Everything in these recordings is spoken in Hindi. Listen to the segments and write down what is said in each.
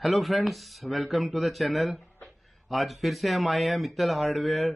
Hello friends welcome to the channel आज फिर से हम आए हैं मित्तल हार्डवेयर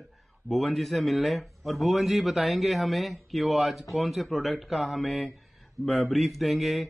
भुवन जी से मिलने। और भुवन जी बताएँगे हमें कि वो आज कौन से प्रोडक्ट का हमें ब्रीफ देंगे।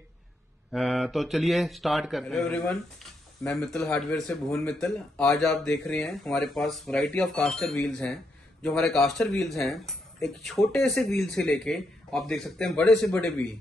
तो चलिए स्टार्ट करते हैं। एवरीवन मैं मित्तल हार्डवेयर से भुवन मित्तल। आज आप देख रहे हैं, हमारे पास वैरायटी ऑफ़ कास्टर व्हील्स हैं। जो हमारे कास्टर व्हील्स हैं, एक छोटे से व्हील से लेके आप देख सकते हैं, बड़े से बड़े व्हील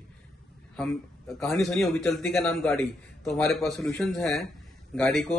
हम, कहानी सुनी होगी चलती का नाम गाड़ी। तो हमारे पास सॉल्यूशंस हैं गाड़ी को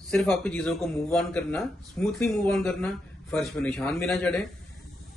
सिर्फ़ आपकी चीज़ों को मूव ऑन करना स्मूथली मूव ऑन करना, फर्श पे निशान भी ना चढ़े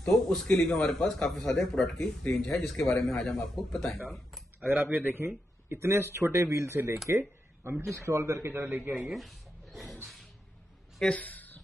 तो उसके लिए भी हमारे पास काफ़ी सारे प्रोडक्ट की रेंज है, जिसके बारे में आज हम आपको बताएँगे। अगर आप ये देखें, इतने छोटे व्हील से लेके, हम भी स्क्रॉल करके जरा लेके आइए। इस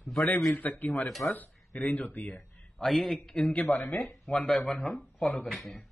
बड़े व्हील तक की हमारे पास रेंज होती है। आइए एक इनके बारे में वन बाय वन हम फॉलो करते हैं।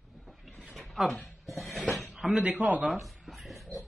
अब, हमने देखा होगा,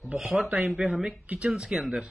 बहुत टाइम पे हमें किचन के अंदर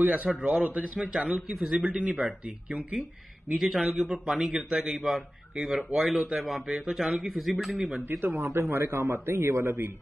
कोई ऐसा ड्रॉर होता है जिसमें चैनल की फिजिबिलिटी नहीं बैठती, क्योंकि नीचे चैनल के ऊपर पानी गिरता है कई बार कई बार ऑयल होता है वहाँ पे तो चैनल की फिजिबिलिटी नहीं बनती तो वहाँ पे हमारे काम आते हैं ये वाला व्हील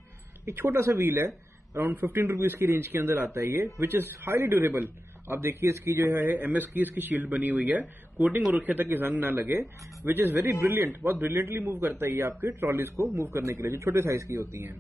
एक छोटा सा व्हील है अराउंड फिफ्टीन रुपीज़ की रेंज के अंदर आता है ये विच इज़ हाईली ड्यूरेबल आप देखिए इसकी जो है एमएस की इसकी शील्ड बनी हुई है कोटिंग और रुखे तक जंग ना लगे विच इज़ वेरी ब्रिलियंट बहुत ब्रिलियंटली मूव करता है ये आपके ट्रॉलीज को मूव करने के लिए, जो छोटे साइज़ की होती हैं।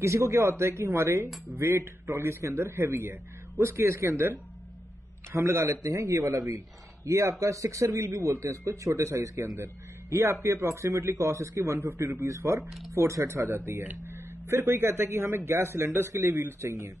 किसी को क्या होता है कि हमारे वेट ट्रॉलीज के अंदर हैवी है उस केस के अंदर हम लगा लेते हैं ये वाला व्हील ये आपका सिक्सर व्हील भी बोलते हैं इसको, छोटे साइज़ के अंदर। ये आपके अप्रोक्सीमेटली कॉस्ट इसकी one fifty rupees for four sets आ जाती है। फिर कोई कहता है कि हमें गैस सिलेंडर्स के लिए व्हील्स चाहिए।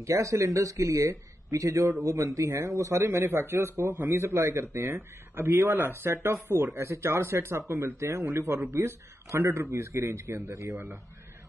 गैस सिलेंडर्स के लिए पीछे जो वो बनती हैं, वो सारे मैन्युफैक्चरर्स को हम ही सप्लाई करते हैं। अब ये वाला सेट ऑफ़ फोर ऐसे चार सेट्स आपको मिलते हैं only for rupees hundred rupees की रेंज के अंदर ये वाला।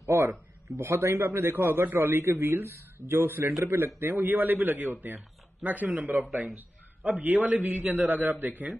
और बहुत टाइम पे आपने देखा होगा ट्रॉली के व्हील्स जो सिलेंडर पे लगते हैं, वो ये वाले भी लगे होते हैं मैक्सिमम नंबर ऑफ़ टाइम्स अब ये वाले व्हील के अंदर अगर आप देखें,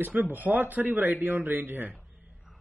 इसमें बहुत सारी वैरायटी ऑन रेंज है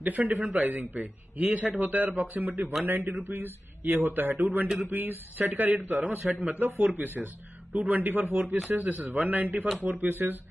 डिफरेंट डिफरेंट प्राइसिंग पे. ये सेट होता है अप्रोक्सीमेटली वन नाइनटी रुपीज़ ये होता है टू ट्वेंटी रुपीज़ सेट का रेट बता रहा हूँ सेट मतलब four pieces two twenty for four pieces this is one ninety for four pieces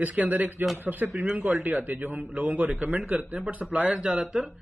इसके अंदर एक जो सबसे प्रीमियम क्वालिटी आती है, जो हम लोगों को रिकमेंड करते हैं बट सप्लायर्स ज़्यादातर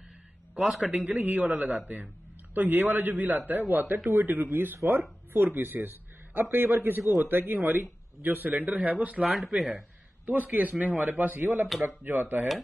कॉस्ट कटिंग के लिए ये वाला लगाते हैं. तो ये वाला जो व्हील आता है, वो आता है two eighty rupees for four pieces अब कई बार किसी को होता है कि हमारी जो सिलेंडर है, वो स्लांट पे है। तो उस केस में हमारे पास ये वाला प्रोडक्ट जो आता है,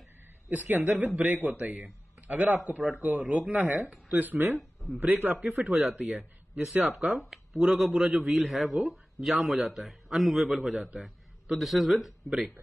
इसके अंदर विद ब्रेक होता है ये। अगर आपको प्रोडक्ट को रोकना है तो इसमें ब्रेक आपकी फिट हो जाती है, जिससे आपका पूरा का पूरा जो व्हील है, वो जाम हो जाता है अनमूवेबल हो जाता है। तो दिस इज़ विद ब्रेक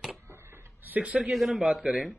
सिक्सर की अगर हम बात करें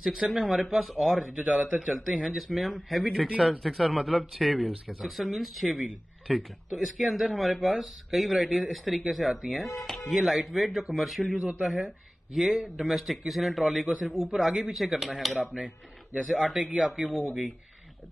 सिक्सर में हमारे पास और जो ज़्यादातर चलते हैं जिसमें हम हैवी ड्यूटी सिक्सर सिक्सर मतलब छह व्हील्स के साथ। सिक्सर मीन्स छह व्हील ठीक है। तो इसके अंदर हमारे पास कई वैरायटीज इस तरीके से आती हैं। ये लाइट वेट जो कमर्शियल यूज़ होता है ये डोमेस्टिक किसी ने ट्रॉली को सिर्फ़ ऊपर आगे पीछे करना है अगर आपने जैसे आटे की आपकी वो हो गई।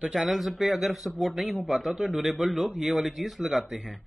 तो चैनल्स पे अगर सपोर्ट नहीं हो पाता तो ड्यूरेबल लोग ये वाली चीज़ लगाते हैं।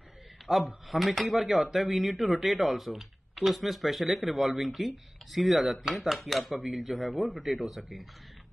अब हमें कई बार क्या होता है we need to rotate also तो उसमें स्पेशल एक रिवॉल्विंग की सीरीज़ आ जाती है ताकि आपका व्हील जो है वो रोटेट हो सके।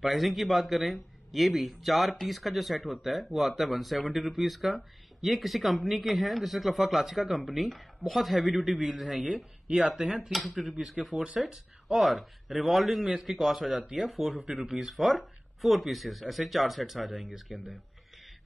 प्राइसिंग की बात करें, ये भी चार पीस का जो सेट होता है, वो आता है वन सेवेंटी रुपीज़ का। ये किसी कंपनी के हैं जैसे क्लफा क्लासिका कंपनी बहुत हैवी ड्यूटी व्हील्स हैं ये। ये आते हैं थ्री फिफ्टी रुपीज़ के फोर सेट्स और रिवॉल्विंग में इसकी कॉस्ट हो जाती है four fifty rupees for four pieces ऐसे चार सेट्स आ जाएँगे इसके अंदर।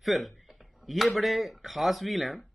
फिर, ये बड़े खास व्हील हैं।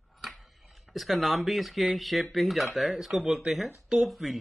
इसका नाम भी इसके शेप पे ही जाता है। इसको बोलते हैं तोप व्हील।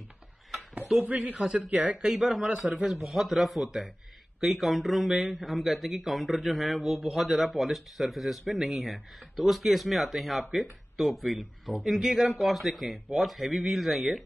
तोप व्हील की खासियत क्या है? कई बार हमारा सरफेस बहुत रफ होता है। कई काउंटरों में हम कहते हैं कि काउंटर जो है वो बहुत ज़्यादा पॉलिश्ड सर्फेसेस पे नहीं है। तो उस केस में आते हैं आपके तोप व्हील। इनकी अगर हम कॉस्ट देखें बहुत हैवी व्हील्स हैं ये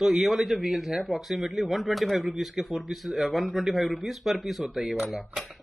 तो ये वाले जो व्हील्स हैं approximately one twenty five rupees के four piece one twenty five rupees per piece होता है ये वाला।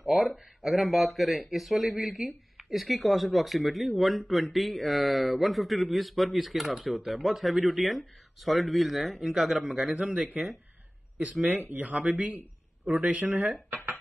और अगर हम बात करें इस वाली व्हील की इसकी cost approximately one twenty one fifty rupees per piece के हिसाब से होता है। बहुत heavy duty and solid wheels हैं। इनका अगर आप मैकेनिज्म देखें, इसमें यहाँ पे भी रोटेशन है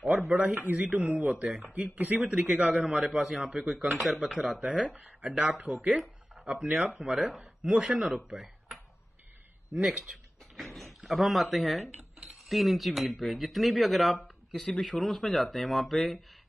और बड़ा ही इजी टू मूव होते हैं कि किसी भी तरीके का अगर हमारे पास यहाँ पे कोई कंकर पत्थर आता है अडेप्ट होके अपने आप हमारा मोशन ना रुक पाए। नेक्स्ट अब हम आते हैं तीन इंची व्हील पे। जितनी भी अगर आप किसी भी शोरूम्स में जाते हैं, वहाँ पे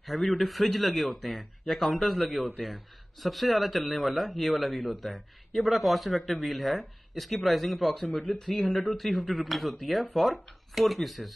हैवी ड्यूटी फ्रिज लगे होते हैं या काउंटर्स लगे होते हैं। सबसे ज़्यादा चलने वाला ये वाला व्हील होता है। ये बड़ा कॉस्ट इफ़ेक्टिव व्हील है। इसकी pricing approximately three hundred two three fifty rupees होती है फॉर फोर पीसेस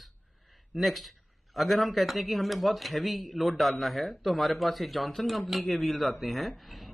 नेक्स्ट अगर हम कहते हैं कि हमें बहुत हैवी लोड डालना है तो हमारे पास ये जॉनसन कंपनी के व्हील्स आते हैं।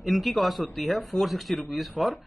इनकी कॉस्ट होती है four sixty rupees for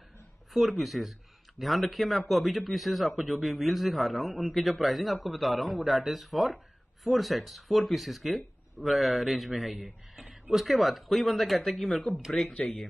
four pieces ध्यान रखिए, मैं आपको अभी जो पीसेस आपको जो भी व्हील्स दिखा रहा हूँ, उनकी जो प्राइसिंग आपको बता रहा हूँ, वो that is for four sets, four pieces के रेंज में है ये। उसके बाद कोई बंदा कहता है कि मेरे को ब्रेक चाहिए।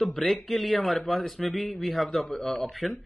तो ब्रेक के लिए हमारे पास इसमें भी वी हैव द ऑप्शन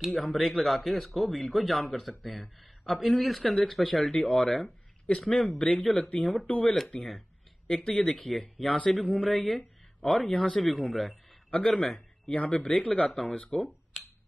कि हम ब्रेक लगा के इसको व्हील को जाम कर सकते हैं। अब इन व्हील्स के अंदर एक स्पेशलिटी और है। इसमें ब्रेक जो लगती हैं वो टू वे लगती हैं। एक तो ये देखिए, यहाँ से भी घूम रहा है ये और यहाँ से भी घूम रहा है। अगर मैं यहाँ पे ब्रेक लगाता हूँ इसको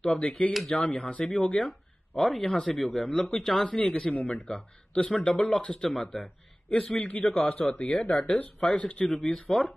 तो आप देखिए ये जाम यहाँ से भी हो गया और यहाँ से भी हो गया। मतलब कोई चांस नहीं है किसी मूवमेंट का। तो इसमें डबल लॉक सिस्टम आता है। इस व्हील की जो कॉस्ट होती है that is five sixty rupees for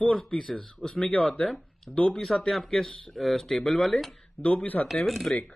four pieces उसमें क्या होता है? दो पीस आते हैं आपके स्टेबल वाले, दो पीस आते हैं विद ब्रेक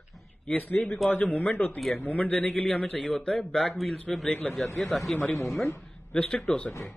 ये इसलिए बिकॉज़ जो मूवमेंट होती है मूवमेंट देने के लिए हमें चाहिए होता है बैक व्हील्स पे ब्रेक लग जाती है ताकि हमारी मूवमेंट रिस्ट्रिक्ट हो सके।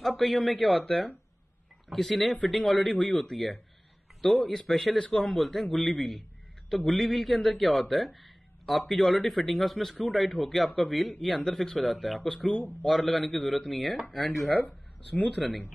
अब कईयों में क्या होता है? किसी ने फिटिंग ऑलरेडी हुई होती है तो ये स्पेशल इसको हम बोलते हैं गुल्ली व्हील तो गुल्ली व्हील के अंदर क्या होता है? आपकी जो ऑलरेडी फिटिंग है, उसमें स्क्रू टाइट होकर आपका व्हील ये अंदर फिक्स हो जाता है। आपको स्क्रू और लगाने की ज़रूरत नहीं है and you have smooth running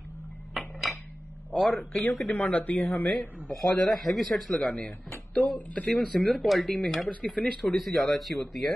और कईयों की डिमांड आती है हमें बहुत ज़्यादा हैवी सेट्स लगाने हैं। तो तकरीबन सिमिलर क्वालिटी में है, पर इसकी फिनिश थोड़ी सी ज़्यादा अच्छी होती है।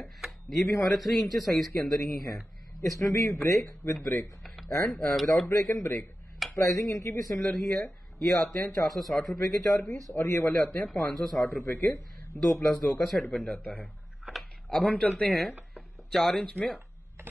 ये भी हमारे थ्री इंच साइज़ के अंदर ही है। इसमें भी brake with brake and without brake and brake pricing इनकी भी सिमिलर ही है। ये आते हैं चार सौ साठ रुपए के चार पीस और ये वाले आते हैं पाँच सौ साठ रुपए के दो प्लस दो का सेट बन जाता है। अब हम चलते हैं चार इंच में,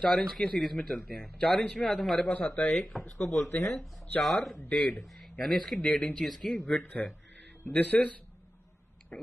चार इंच की सीरीज़ में चलते हैं। चार इंच में आज हमारे पास आता है एक, इसको बोलते हैं चार डेढ़, यानी इसकी डेढ़ इंच इसकी विथ है। दिस इज़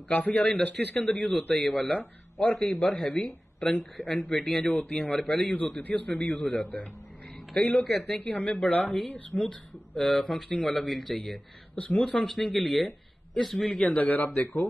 काफ़ी ज़्यादा इंडस्ट्रीज़ के अंदर यूज़ होता है ये वाला, और कई बार हैवी ट्रंक एंड पेटियाँ जो होती हैं, हमारे पहले यूज़ होती थी, उसमें भी यूज़ हो जाता है। कई लोग कहते हैं कि हमें बड़ा ही स्मूथ फंक्शनिंग वाला व्हील चाहिए। तो स्मूथ फंक्शनिंग के लिए इस व्हील के अंदर अगर आप देखो,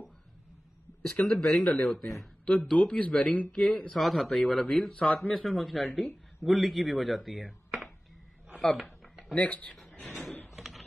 इसके अंदर बैरिंग डले होते हैं। तो दो पीस बैरिंग के साथ आता है ये वाला व्हील साथ में इसमें फंक्शनैलिटी गुल्ली की भी हो जाती है। अब नेक्स्ट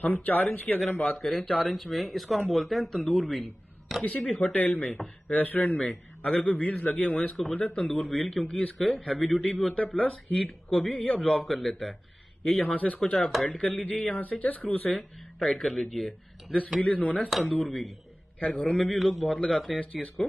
हम चार इंच की अगर हम बात करें, चार इंच में इसको हम बोलते हैं तंदूर व्हील किसी भी होटल में रेस्टोरेंट में अगर कोई व्हील्स लगे हुए हैं, इसको बोलते हैं तंदूर व्हील क्योंकि इसके हैवी ड्यूटी भी होता है प्लस हीट को भी ये ऑब्जॉर्व कर लेता है। ये यहाँ से इसको चाहे बेल्ट कर लीजिए, यहाँ से चाहे स्क्रू से टाइट कर लीजिए। This wheel is known as tandoor wheel खैर, घरों में भी लोग बहुत लगाते हैं इस चीज़ को।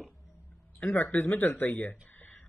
एंड फैक्ट्रीज में चलता ही है।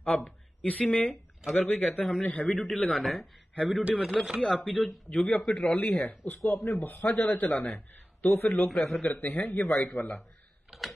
अब, इसी में अगर कोई कहता है हमने हैवी ड्यूटी लगाना है हैवी ड्यूटी मतलब कि आपकी जो जो भी आपकी ट्रॉली है, उसको आपने बहुत ज़्यादा चलाना है तो फिर लोग प्रेफर करते हैं ये व्हाइट वाला।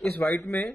इस व्हाइट में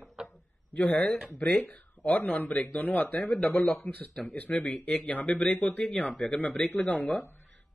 जो है ब्रेक और नॉन ब्रेक दोनों आते हैं विद डबल लॉकिंग सिस्टम इसमें भी एक यहाँ पे ब्रेक होती है यहाँ पे। अगर मैं ब्रेक लगाऊँगा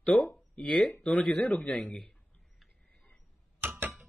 तो ये दोनों चीज़ें रुक जाएँगी।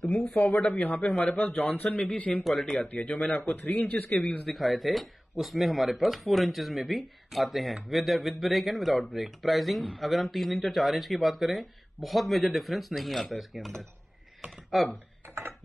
टू मूव फॉरवर्ड अब यहाँ पे हमारे पास जॉनसन में भी सेम क्वालिटी आती है। जो मैंने आपको थ्री इंचेस के व्हील्स दिखाए थे, उसमें हमारे पास फोर इंचेस में भी आते हैं। With with brake and without brake pricing अगर हम तीन इंच और चार इंच की बात करें, बहुत मेजर डिफरेंस नहीं आता इसके अंदर। अब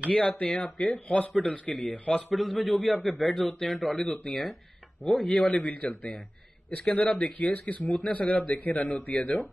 ये आते हैं आपके हॉस्पिटल्स के लिए। हॉस्पिटल्स में जो भी आपके बेड्स होते हैं ट्रॉलीज होती हैं, वो ये वाले व्हील चलते हैं। इसके अंदर आप देखिए, इसकी स्मूथनेस अगर आप देखें रन होती है जो,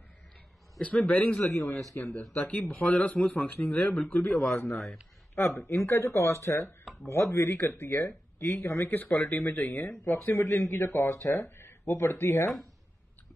इसमें बेरिंग्स लगी हुई हैं इसके अंदर, ताकि बहुत ज़्यादा स्मूथ फंक्शनिंग रहे, बिल्कुल भी आवाज़ ना आए। अब, इनका जो कॉस्ट है, बहुत वेरी करती है कि हमें किस क्वालिटी में चाहिए। अप्रोक्सीमेटली इनकी जो कॉस्ट है, वो पड़ती है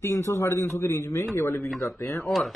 तीन सौ, साढ़े तीन सौ के रेंज में ये वाले व्हील्स आते हैं। और,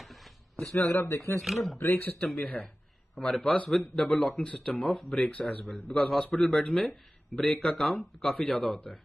इसमें अगर आप देखें, इसमें ब्रेक सिस्टम भी है। हमारे पास with double locking system of brakes as well because hospital beds में ब्रेक का काम काफ़ी ज़्यादा होता है।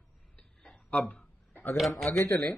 अब, अगर हम आगे चलें,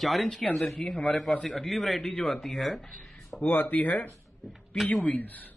चार इंच के अंदर ही हमारे पास एक अगली वैरायटी जो आती है, वो आती है पीयू व्हील्स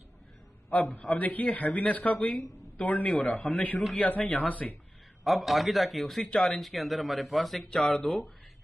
अब अब देखिए हैवीनेस का कोई तोड़ नहीं हो रहा। हमने शुरू किया था यहाँ से। अब आगे जाके उसी चार इंच के अंदर हमारे पास एक चार दो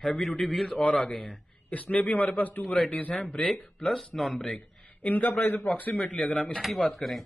हैवी ड्यूटी व्हील्स और आ गए हैं। इसमें भी हमारे पास टू वराइटीज हैं ब्रेक प्लस नॉन ब्रेक इनका प्राइस अप्रोक्सीमेटली अगर हम इसकी बात करें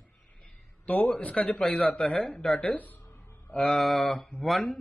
तो इसका जो प्राइस आता है that is one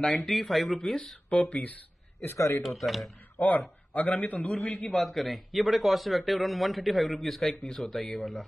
ninety five rupees per piece इसका रेट होता है। और अगर हम ये तंदूर व्हील की बात करें, ये बड़े cost effective around one thirty five rupees का एक पीस होता है ये वाला।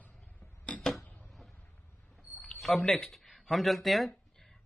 अब नेक्स्ट हम चलते हैं।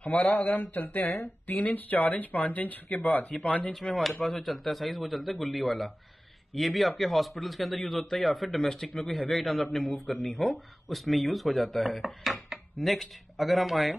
हमारा अगर हम चलते हैं, तीन इंच चार इंच पाँच इंच के बाद, ये पाँच इंच में हमारे पास जो चलता है साइज़ वो चलता है गुल्ली वाला। ये भी आपके हॉस्पिटल्स के अंदर यूज़ होता है या फिर डोमेस्टिक में कोई हैवी आइटम्स आपने मूव करनी हो, उसमें यूज़ हो जाता है। नेक्स्ट अगर हम आए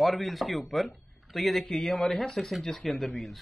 और व्हील्स के ऊपर तो ये देखिए, ये हमारे हैं सिक्स इंचेस के अंदर व्हील्स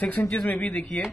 सिक्स इंचेस में भी देखिए,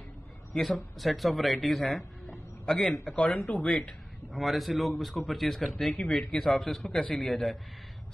ये सब सेट्स ऑफ़ वराइटीज हैं। अगेन अकॉर्डिंग टू वेट हमारे से लोग इसको परचेज करते हैं कि वेट के हिसाब से इसको कैसे लिया जाए।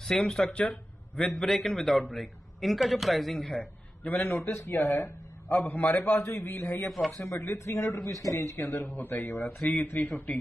Same structure with break and without break इनका जो प्राइसिंग है, जो मैंने नोटिस किया है अब हमारे पास जो व्हील है, ये अप्रोक्सीमेटली थ्री हंड्रेड रुपीज़ की रेंज के अंदर होता है ये वाला थ्री थ्री फिफ्टी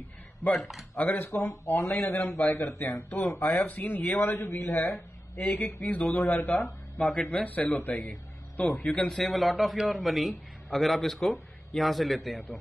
बट अगर इसको हम ऑनलाइन अगर हम बाय करते हैं तो आई हैव सीन ये वाला जो व्हील है, एक एक पीस दो दो हज़ार का मार्केट में सेल होता है ये. तो you can save a lot of your money अगर आप इसको यहाँ से लेते हैं तो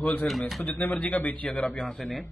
होलसेल में. तो जितने मर्ज़ी का बेचिए अगर आप यहाँ से लें.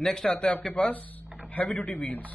नेक्स्ट आता है आपके पास हैवी ड्यूटी व्हील्स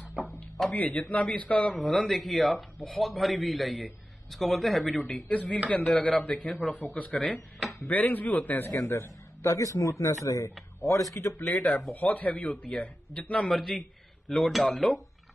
अब ये जितना भी इसका वज़न देखिए आप, बहुत भारी व्हील है ये. इसको बोलते हैं हैवी ड्यूटी इस व्हील के अंदर अगर आप देखें, थोड़ा फोकस करें बेरिंग्स भी होते हैं इसके अंदर, ताकि स्मूथनेस रहे। और इसकी जो प्लेट है, बहुत हैवी होती है। जितना मर्ज़ी लोड डाल लो,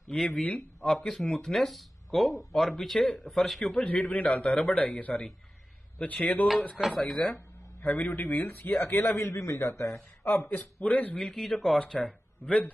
ये व्हील आपकी स्मूथनेस को और पीछे फर्श के ऊपर झीट भी नहीं डालता, रबड़ है ये सारी। तो छह दो इसका साइज़ है हैवी ड्यूटी व्हील्स ये अकेला व्हील भी मिल जाता है। अब इस पूरे व्हील की जो कॉस्ट है विद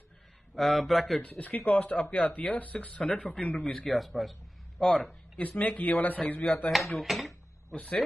ब्रैकेट्स इसकी कॉस्ट आपके आती है सिक्स हंड्रेड फिफ्टीन रुपीज़ के आसपास। और इसमें एक ये वाला साइज़ भी आता है जो कि उससे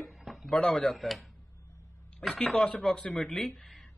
बड़ा हो जाता है। इसकी कॉस्ट अप्रोक्सीमेटली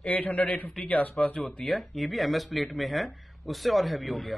800 850 के आसपास जो होती है, ये भी एमएस प्लेट में है, उससे और हैवी हो गया।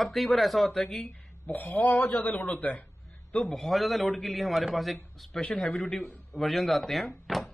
अब कई बार ऐसा होता है कि बहुत ज़्यादा लोड होता है तो बहुत ज़्यादा लोड के लिए हमारे पास एक स्पेशल हैवी ड्यूटी वर्जन आते हैं।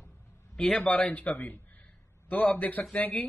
ये है 12 इंच का व्हील तो आप देख सकते हैं कि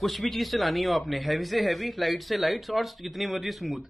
कुछ भी चीज़ चलानी हो आपने हैवी से हैवी लाइट से लाइट और जितनी मर्ज़ी स्मूथ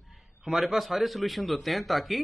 हमारे पास सारे सोल्यूशन होते हैं ताकि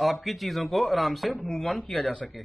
आपकी चीज़ों को आराम से मूव ऑन किया जा सके।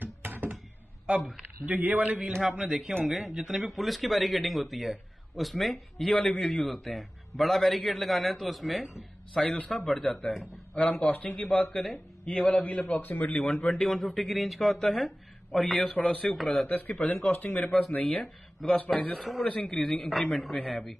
अब, जो ये वाले व्हील हैं, आपने देखे होंगे, जितने भी पुलिस की बैरिकेडिंग होती है, उसमें ये वाले व्हील यूज़ होते हैं। बड़ा बैरिकेड लगाना है तो उसमें साइज़ उसका बढ़ जाता है। अगर हम कॉस्टिंग की बात करें, ये वाला व्हील अप्रोक्सीमेटली 120 150 की रेंज का होता है, और ये थोड़ा उससे ऊपर आ जाता है। इसकी प्रेजेंट कॉस्टिंग मेरे पास नहीं है बिकॉज़ प्राइजेस थोड़े से इंक्रीजिंग इंक्रीमेंट में है अभी।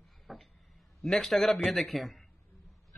नेक्स्ट अगर आप ये देखें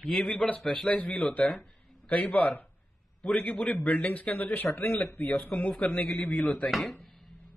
ये व्हील बड़ा स्पेशलाइज व्हील होता है। कई बार पूरी की पूरी बिल्डिंग्स के अंदर जो शटरिंग लगती है, उसको मूव करने के लिए व्हील होता है ये।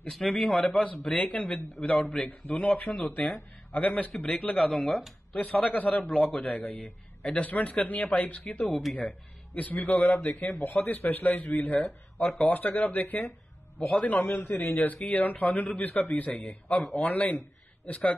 इसमें भी हमारे पास break and with without break दोनों ऑप्शन होते हैं। अगर मैं इसकी ब्रेक लगा दूँगा तो ये सारा का सारा ब्लॉक हो जाएगा ये। एडजस्टमेंट्स करनी है पाइप्स की तो वो भी है। इस व्हील को अगर आप देखें, बहुत ही स्पेशलाइज व्हील है। और कॉस्ट अगर आप देखें, बहुत ही नॉमिनल थी रेंज है इसकी। अराउंड थाउज़ेंड रुपीज़ का पीस है ये। अब ऑनलाइन इसका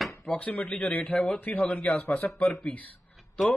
अप्रोक्सीमेटली जो रेट है, वो थ्री थाउज़ेंड के आसपास है पर पीस तो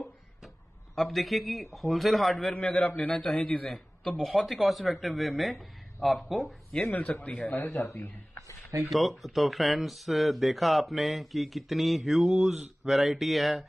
अब देखिए कि होलसेल हार्डवेयर में अगर आप लेना चाहें चीज़ें तो बहुत ही कॉस्ट इफ़ेक्टिव वे में आपको ये मिल सकती है। जाती है। तो तो फ्रेंड्स देखा आपने कि कितनी ह्यूज वैरायटी है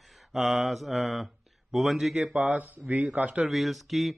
भुवन जी के पास वी, कास्टर व्हील्स की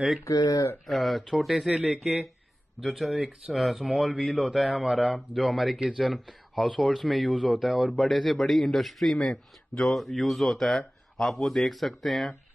एक छोटे से लेके जो एक स्मॉल व्हील होता है हमारा जो हमारे किचन हाउस होल्ड में यूज़ होता है और बड़े से बड़ी इंडस्ट्री में जो यूज़ होता है आप वो देख सकते हैं।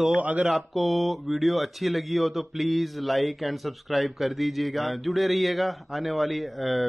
तो अगर आपको वीडियो अच्छी लगी हो तो प्लीज़ लाइक एंड सब्सक्राइब कर दीजिएगा। जुड़े रहिएगा आने वाली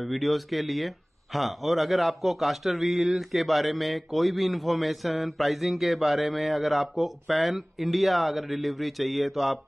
वीडियोस के लिए। हाँ और अगर आपको कास्टर व्हील के बारे में कोई भी इंफॉर्मेशन प्राइसिंग के बारे में अगर आपको पैन इंडिया अगर डिलीवरी चाहिए तो आप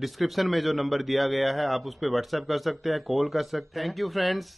डिस्क्रिप्शन में जो नंबर दिया गया है आप उस पर व्हाट्सएप कर सकते हैं कॉल कर सकते हैं। थैंक यू फ्रेंड्स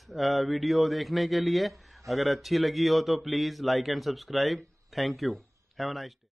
वीडियो देखने के लिए। अगर अच्छी लगी हो तो please like and subscribe. Thank you have a nice day